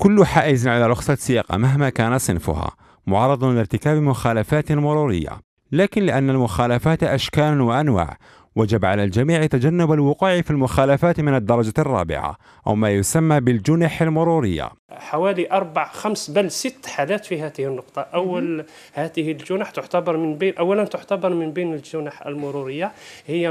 كل حائز على رخصة سياقة مهما كان صنفها معرض لارتكاب مخالفات مرورية لكن لأن المخالفات أشكال وأنواع وجب على الجميع تجنب الوقوع في المخالفات من الدرجة الرابعة أو ما يسمى بالجنح المرورية. حوالي أربع خمس بل ست حالات في هذه النقطة. أول هذه الجنح تعتبر من بين أولا تعتبر من بين الجنح المرورية. هي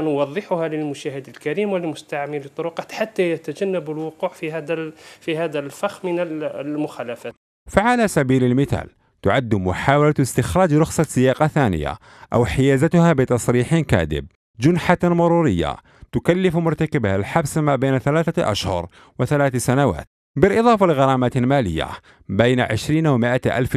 نوضحها للمشاهد الكريم ولمستعمل الطرقات حتى يتجنب الوقوع في هذا في هذا الفخ من المخالفات. فعلى سبيل المثال تعد محاولة استخراج رخصة سياقة ثانية أو حيازتها بتصريح كاذب. جنحة مرورية تكلف مرتكبها الحبس ما بين ثلاثة أشهر وثلاث سنوات بالإضافة لغرامات مالية بين 20 و 100 ألف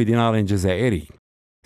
دينار جزائري.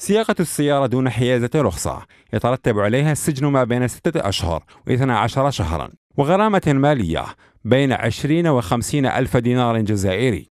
سياقة السيارة دون حيازة رخصة يترتب عليها السجن ما بين ستة أشهر و12 شهرا وغرامة مالية بين 20 و 50 ألف دينار جزائري.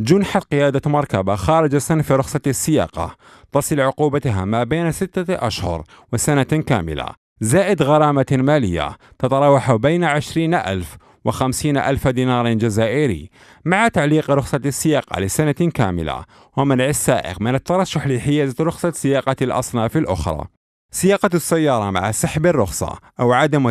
جنحت قيادة مركبة خارج صنف رخصة السياقة تصل عقوبتها ما بين ستة أشهر وسنة كاملة. زائد غرامة مالية تتراوح بين عشرين ألف وخمسين ألف دينار جزائري مع تعليق رخصة السياقة لسنة كاملة ومنع السائق من الترشح لحيازة رخصة سياقة الأصناف الأخرى. سياقة السيارة مع سحب الرخصة أو عدم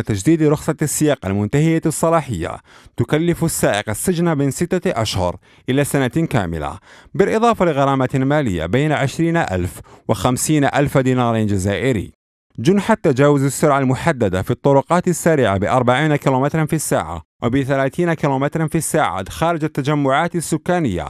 تجديد رخصة السياقة المنتهية الصلاحية تكلف السائق السجن من ستة أشهر إلى سنة كاملة بالإضافة لغرامة مالية بين عشرين ألف وخمسين ألف دينار جزائري. جنحة تجاوز السرعة المحددة في الطرقات السريعة ب 40 كم في الساعة وب 30 كم في الساعة خارج التجمعات السكانية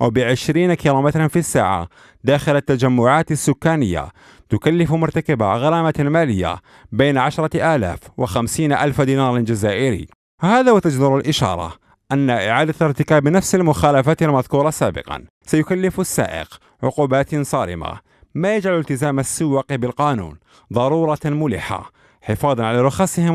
وب 20 كم في الساعة داخل التجمعات السكانية. تكلف مرتكبها غرامة مالية بين 10 آلاف و 50 ألف دينار جزائري. هذا وتجدر الإشارة أن إعادة ارتكاب نفس المخالفات المذكورة سابقا. سيكلف السائق عقوبات صارمة. ما يجعل التزام السواق بالقانون. ضرورة ملحة. حفاظا على رخصهم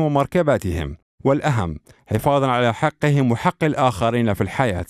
ومركباتهم. والأهم حفاظا على حقهم وحق الآخرين في الحياة.